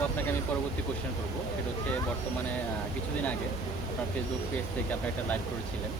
আপু আপনাকে আমি পরবর্তী কোশ্চেন করব। সেটা হচ্ছে বর্তমানে কিছুদিন আগে আপনার ফেসবুক পেজ থেকে আপনি একটা লাইভ করেছিলেন।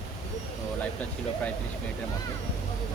তো লাইভটা ছিল প্রায় তিরিশ মিনিটের মতো।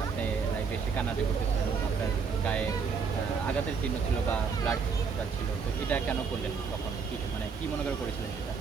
আপনি লাইভে এসে কান্নাটি করতেছিলেন, আপনার গায়ে আঘাতের চিহ্ন ছিল বা ব্লাড ছিল। তো এটা কেন করলেন তখন কি মানে কি মনে করে করেছিলেন সেটা?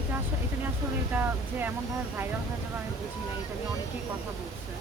এটা আসলে, এটা নিয়ে আসলে এটা যে এমনভাবে ভাইরাল হয়ে যাবে আমি বুঝি না এটা নিয়ে অনেকেই কথা বলছে।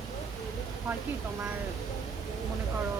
হয় কি তোমার, মনে করো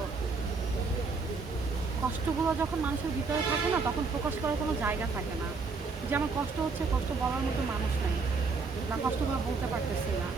কষ্টগুলো যখন মানুষের ভিতরে থাকে না, তখন প্রকাশ করার কোনো জায়গা থাকে না। যে আমার কষ্ট হচ্ছে, কষ্ট বলার মতো মানুষ নাই বা কষ্টগুলো বলতে পারতেছি না।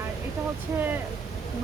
আর এটা হচ্ছে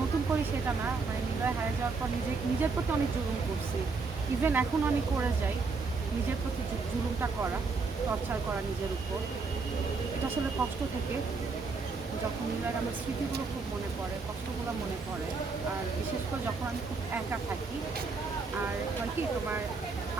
নতুন করে সেটা না মানে নিলয় হারিয়ে যাওয়ার পর নিজে, নিজের প্রতি অনেক জুলুম করছি। ইভেন এখন আমি করে যাই, নিজের প্রতি জুলুমটা করা, টর্চার করা নিজের উপর। এটা আসলে কষ্ট থেকে যখন আমার স্মৃতিগুলো খুব মনে পড়ে, কষ্টগুলো মনে পড়ে, আর বিশেষ করে যখন আমি খুব একা থাকি, আর হয় কি তোমার,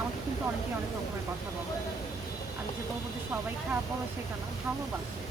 আমাকে কিন্তু অনেকেই অনেক রকমের কথা বলে। আমি যে বলব যে সবাই খারাপ বলে সেটা না, ভালোবাসে।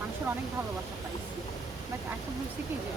মানুষের অনেক ভালোবাসা পাইছি বাট এখন হচ্ছে কি যে,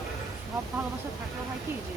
সব ভালোবাসা থাকলে হয় কি যে,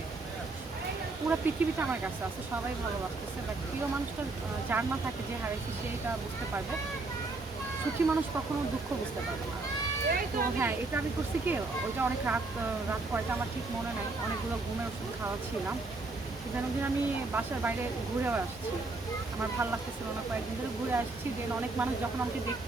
পুরো পৃথিবীটা আমার কাছে আছে, সবাই ভালোবাসতেছে। বাট প্রিয় মানুষটা যার না থাকে যে হারাইছি সেইটা বুঝতে পারবে। সুখী মানুষ কখনো দুঃখ বুঝতে পারবে না। তো হ্যাঁ এটা আমি করছি কি ওইটা অনেক রাত রাত কয়টা আমার ঠিক মনে নাই অনেকগুলো ঘুমের ওষুধ খাওয়াচ্ছিলাম। যেন দিন আমি বাসার বাইরে ঘুরেও আসছি। আমার ভালো লাগতেছিল না কয়েকদিন ধরে ঘুরে আসছি দেন অনেক মানুষ যখন আমাকে দেখ-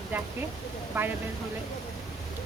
বাইরে বের হলে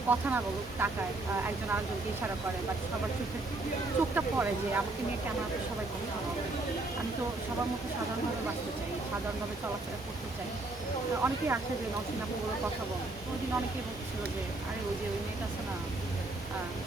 কথা না বলুক আহ, একজন আরেকজনকে ইশারা করে বা সবার চোখে চোখটা পড়ে যে আমাকে নিয়ে কেন সবাই কথা আমি তো সবার মতো সাধারণভাবে বাঁচতে চাই সাধারণভাবে চলাফেরা করতে চাই। অনেকেই আছে যে নসিনাপুগুলো কথা বলে। ওই দিন অনেকেই বলছিল যে, আরে ওই যে ওই মেয়েটা আছে না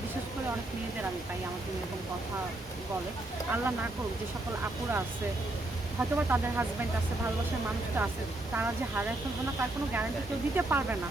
বিশেষ করে অনেক মেয়েদের আমি পাই আমাকে এরকম কথা বলে। আল্লাহ না করুক, যে সকল আপুরা আছে, হয়তোবা তাদের হাজব্যান্ড আছে, ভালোবাসার মানুষটা আছে, তারা যে হারায় ফেলবে না তার কোনো গ্যারান্টি কেউ দিতে পারবে না।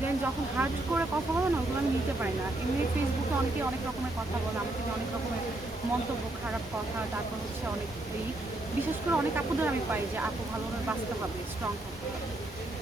দেন যখন হার্ট করে কথা বলে না, ওগুলো আমি নিতে পারি না। এমনি ফেসবুকে অনেকে অনেক রকমের কথা বলে, আমাকে অনেক রকমের মন্তব্য, খারাপ কথা, তারপর হচ্ছে অনেক এই বিশেষ করে অনেক আপুদের আমি পাই যে আপু ভালোভাবে বাঁচতে হবে স্ট্রং হবে।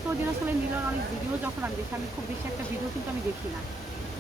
তো ওই আসলে নীলার অনেক ভিডিও যখন আমি দেখি, আমি খুব বেশি একটা ভিডিও কিন্তু আমি দেখি না।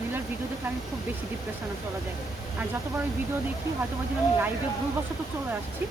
নীলার ভিডিও দেখে আমি খুব বেশি ডিপ্রেশনে চলে যাই। আর যতবার ওই ভিডিও দেখি হয়তো ওই আমি লাইভে ভুলবশত চলে আসছি,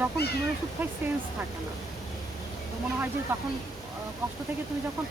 যখন ওষুধ খাই সেন্স থাকে না। তো মনে হয় যে তখন কষ্ট থেকে তুমি যখন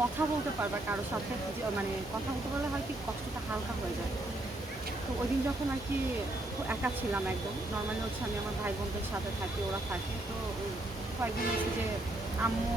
কথা বলতে পারবা কারোর সাথে মানে কথা বলতে পারলে হয় কি, কষ্টটা হালকা হয়ে যায়। তো ওই দিন যখন আর কি একা ছিলাম একদম নর্মালি হচ্ছে আমি আমার ভাই বোনদের সাথে থাকি, ওরা থাকে। তো কয়েকদিন হচ্ছে যে আম্মু,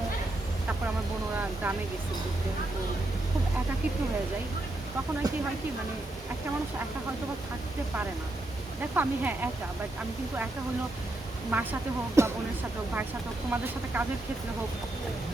তারপর আমার বোন, ওরা গ্রামে গেছে ঘুরতে। তো খুব একাকিত্ব হয়ে যায়। তখন আর কি হয় কি মানে একটা মানুষ একা হয়তো বা থাকতে পারে না। দেখো আমি হ্যাঁ একা বাট আমি কিন্তু একা হলো মার সাথে হোক বা বোনের সাথে হোক, ভাইয়ের সাথে হোক, তোমাদের সাথে কাজের ক্ষেত্রে হোক,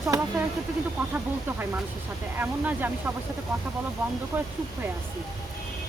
চলাফেরার ক্ষেত্রে কিন্তু কথা বলতে হয় মানুষের সাথে। এমন না যে আমি সবার সাথে কথা বলা বন্ধ করে চুপ হয়ে আসি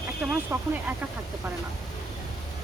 একটা মানুষ কখনোই একা থাকতে পারে না।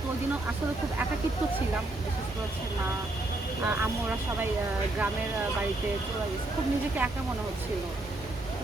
তো ওই দিনও আসলে খুব একাকিত্ব ছিলাম, বিশেষ করে হচ্ছে মা, আ- আম্মু ওরা সবাই গ্রামের বাড়িতে চলে গেছে। খুব নিজেকে একা মনে হচ্ছিল।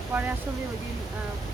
পরে আসলে ওই দিন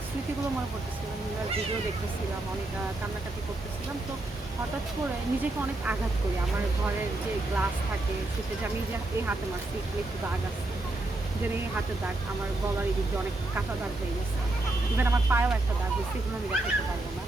স্মৃতিগুলো মনে পড়তেছিল। নিজের ভিডিও দেখতেছিলাম, অনেক কান্নাকাটি করতেছিলাম। তো হঠাৎ করে নিজেকে অনেক আঘাত করি। আমার ঘরের যে গ্লাস থাকে, সেটা আমি যে এই হাতে মারছি একটু আছে। যে এই হাতে দাগ আমার গলার এদিক দিয়ে অনেক কাটা দাগ হয়ে গেছে। ইভেন আমার পায়েও একটা দাগ হয়েছে এগুলো আমি দেখাতে পারব না।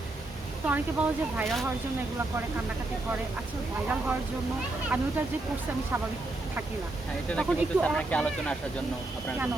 তো অনেকে বলো যে ভাইরাল হওয়ার জন্য এগুলো করে কান্নাকাটি করে। আচ্ছা ভাইরাল হওয়ার জন্য আমি ওটা যে করছি আমি স্বাভাবিক থাকি না। হ্যাঁ তখন একটু আলোচনা আসার জন্য কেন?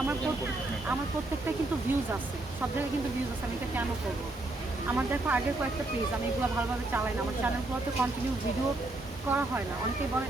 আমার যেন। আমার প্রত্যেকটা কিন্তু ভিউজ আছে। সব জায়গায় কিন্তু ভিউজ আছে আমি এটা কেন করব? আমার দেখো আগের কয়েকটা পেজ আমি এগুলো ভালোভাবে চালাই না। আমার চ্যানেলগুলোতে কন্টিনিউ ভিডিও করা হয় না। অনেকেই বলে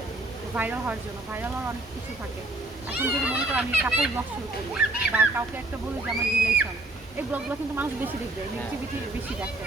ভাইরাল হওয়ার জন্য। ভাইরাল হওয়ার অনেক কিছু থাকে। এখন যদি মনে করো আমি কাপড় ব্লগ শুরু করি বা কাউকে একটা বলি যে আমার রিলেশন এই ব্লগগুলো কিন্তু মানুষ বেশি দেখবে নেগেটিভিটি বেশি দেখে।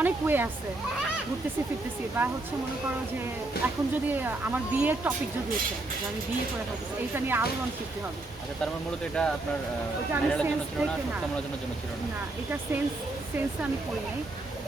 অনেক ওয়ে আছে ঘুরতেছি ফিরতেছি বা হচ্ছে মনে করো যে এখন যদি আমার বিয়ের টপিক যদি হচ্ছে যে আমি বিয়ে করে ফেলতেছি এইটা নিয়ে আলোড়ন সৃষ্টি হবে। আচ্ছা তার মানে মূলত এটা আপনার না থেকে এটা সেন্স সেন্সে আমি করি নাই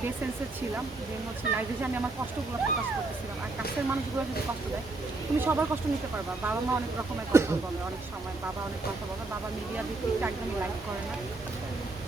যে সেন্সে ছিলাম যে হচ্ছে লাইফে যে আমি আমার কষ্টগুলো প্রকাশ করতেছিলাম আর কাছের মানুষগুলো যদি কষ্ট দেয় তুমি সবার কষ্ট নিতে পারবা বাবা মা অনেক রকমের কথা বলে অনেক সময় বাবা অনেক কথা বলে বাবা মিডিয়া দিকে একদমই লাইক করে না।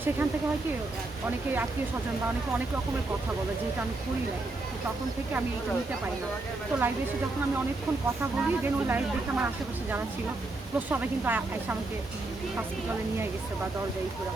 সেখান থেকে হয় কি অনেকে আত্মীয় স্বজন বা অনেকে অনেক রকমের কথা বলে যেটা আমি করি না তো তখন থেকে আমি এটা নিতে পারি না। তো লাইভে এসে যখন আমি অনেকক্ষণ কথা বলি দেন ওই লাইভ দেখে আমার আশেপাশে যারা ছিল প্লাস সবাই কিন্তু এসে আমাকে হসপিটালে নিয়ে গেছে বা দরজাই করে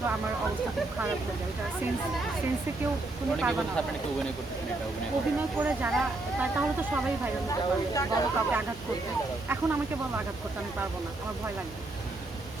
তো আমার অবস্থা খুব খারাপ হয়ে যায়। এটা সেন্স সেন্সে কেউ কোনো অনেকে পারবে না। অভিনয় করে যারা তা- তাহলে তো সবাই ভাইরাল বড় কাউকে আঘাত করতে। এখন আমাকে বলো আঘাত করতে আমি পারব না আমার ভয় লাগবে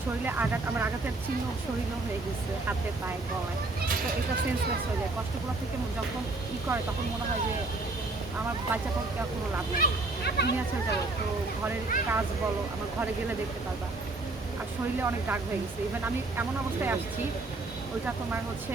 শরীরে আঘাত, আমার আঘাতের চিহ্ন শরীরও হয়ে গেছে, হাতে পায়ে, গলায়। তো এটা সেন্সলেস হয়ে যায়। কষ্টগুলো থেকে যখন ই করে, তখন মনে হয় যে আমার বাচ্চা আর কোনো লাভ নেই। নিয়ে চলে যাব। তো ঘরের কাজ বলো, আমার ঘরে গেলে দেখতে পারবা। আর শরীরে অনেক দাগ হয়ে গেছে। ইভেন আমি এমন অবস্থায় আসছি, ওইটা তোমার হচ্ছে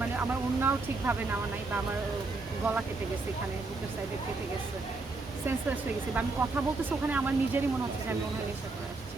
মানে আমার অন্যও ঠিকভাবে নেওয়া নাই বা আমার গলা কেটে গেছে এখানে বুকের সাইডে কেটে গেছে। সেন্সলেস হয়ে গেছে। বা আমি কথা বলতেছি, ওখানে আমার নিজেরই মনে হচ্ছে যে আমি হয় নেশা করে আসছি।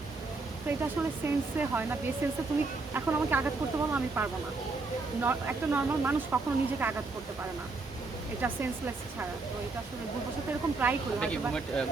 তো এটা আসলে সেন্সে হয় না। বে সেন্সে তুমি এখন আমাকে আঘাত করতে বলো আমি পারব না। একটা নর্মাল মানুষ কখনো নিজেকে আঘাত করতে পারে না। এটা সেন্সলেস ছাড়া। তো এটা আসলে ভবিষ্যতে এরকম ট্রাই করি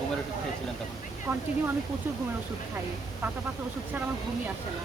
ঘুমের ওষুধ খেয়েছিলেন তখন? কন্টিনিউ আমি প্রচুর ঘুমের ওষুধ খাই। পাতা পাতা ওষুধ ছাড়া আমার ঘুমই আসে না।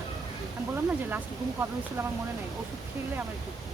আমি বললাম না যে লাস্ট ঘুম কবে হয়েছিল আমার মনে নেই। ওষুধ খেলে আমার একটু ঘুম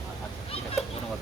ঠিক আছে ধন্যবাদ।